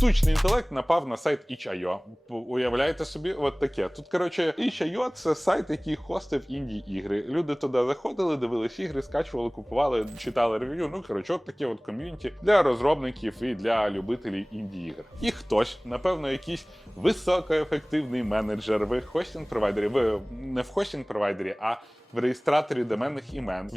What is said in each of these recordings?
штучний інтелект напав на сайт itch.io. Уявляєте собі, от таке. Тут, коротше, itch.io — це сайт, який хостив інді ігри. Люди туди заходили, дивились ігри, скачували, купували, читали рев'ю. Ну, коротше, от таке от ком'юніті для розробників і для любителів інді ігр. І хтось, напевно, якийсь високоефективний менеджер в хостинг-провайдері, в не в хостинг-провайдері, а в реєстраторі доменних імен, в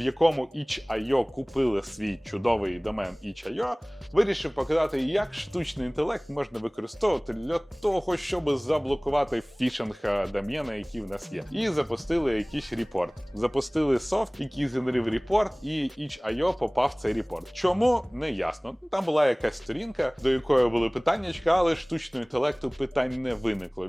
якому itch.io купили свій чудовий домен itch.io, вирішив показати, як штучний інтелект можна використовувати для того, щоб заблокувати фішинг е, домена, які в нас є. І запустили якийсь репорт. Запустили софт, який згенерив репорт, і itch.io попав в цей репорт. Чому не ясно. Там була якась сторінка, до якої були питання, але штучного інтелекту питань не виникло.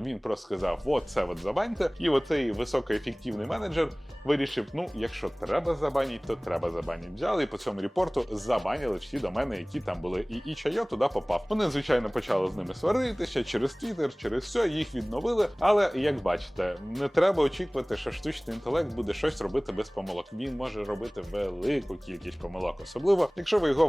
Він просто сказав: от це от забаньте, і оцей високоефективний менеджер вирішив: ну, якщо треба забанити, то треба забанити. Взяли і по цьому репорту забанили всі домени, які там були. І itch.io туди попав. Вони, звичайно, почали з ними сваритися через Twitter, через все, їх відновили. Але як бачите, не треба очікувати, що штучний інтелект буде щось робити без помилок. Він може робити велику кількість помилок, особливо якщо ви його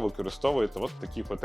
використовуєте от в таких от.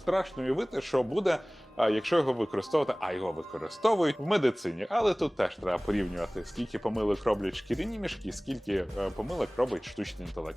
Страшно уявити, що буде, а, якщо його використовувати, а його використовують в медицині. Але тут теж треба порівнювати, скільки помилок роблять шкіряні мішки, скільки е, помилок робить штучний інтелект.